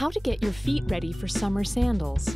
How to get your feet ready for summer sandals.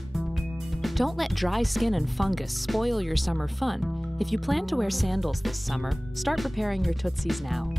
Don't let dry skin and fungus spoil your summer fun. If you plan to wear sandals this summer, start preparing your tootsies now.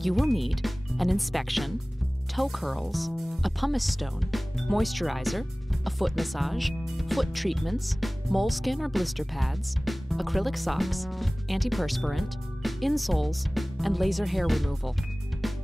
You will need an inspection, toe curls, a pumice stone, moisturizer, a foot massage, foot treatments, moleskin or blister pads, acrylic socks, antiperspirant, insoles, and laser hair removal.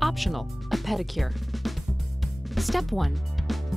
Optional, a pedicure. Step 1.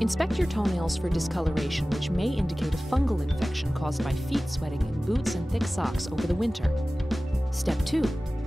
Inspect your toenails for discoloration, which may indicate a fungal infection caused by feet sweating in boots and thick socks over the winter. Step 2.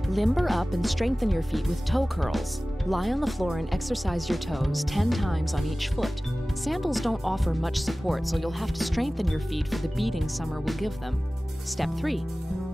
Limber up and strengthen your feet with toe curls. Lie on the floor and exercise your toes 10 times on each foot. Sandals don't offer much support, so you'll have to strengthen your feet for the beating summer will give them. Step 3.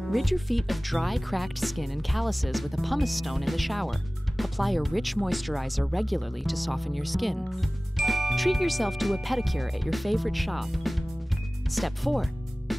Rid your feet of dry, cracked skin and calluses with a pumice stone in the shower. Apply a rich moisturizer regularly to soften your skin. Treat yourself to a pedicure at your favorite shop. Step 4.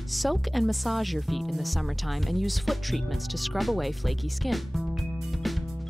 Soak and massage your feet in the summertime and use foot treatments to scrub away flaky skin.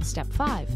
Step 5.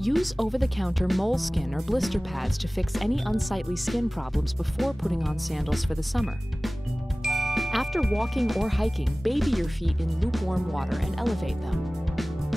Use over the counter moleskin or blister pads to fix any unsightly skin problems before putting on sandals for the summer. After walking or hiking, baby your feet in lukewarm water and elevate them.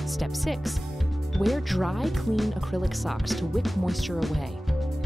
Step 6. Wear dry, clean acrylic socks to wick moisture away.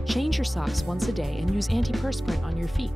Change your socks once a day and use antiperspirant on your feet.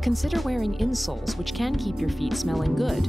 Consider wearing insoles, which can keep your feet smelling good.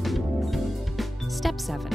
Step 7.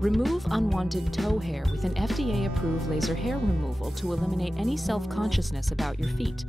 Remove unwanted toe hair with an FDA approved laser hair removal to eliminate any self consciousness about your feet.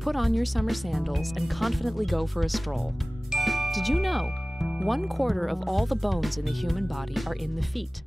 Put on your summer sandals and confidently go for a stroll. Did you know? One quarter of all the bones in the human body are in the feet.